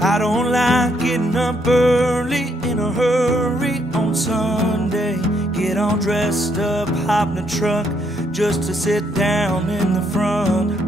I don't like getting up early in a hurry on Sunday. Get all dressed up, hop in the truck just to sit down in the front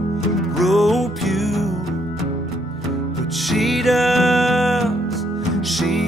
row pew. But she does, she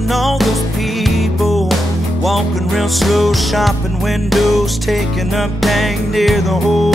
dodging all those people. Walking real slow, shopping windows, taking up dang near the whole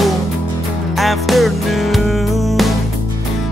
afternoon.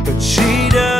But she does,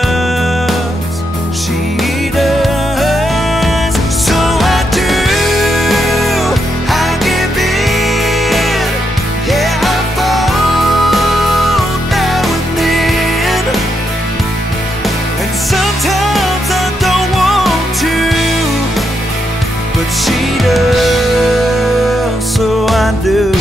but she does, so I do.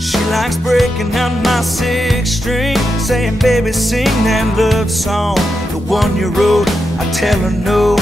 She likes breaking out my six string, saying, Baby, sing that love song, the one you wrote. I tell her no.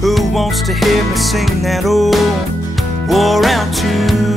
Who wants to hear me sing that old wore out tune?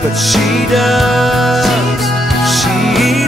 But she does,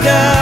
she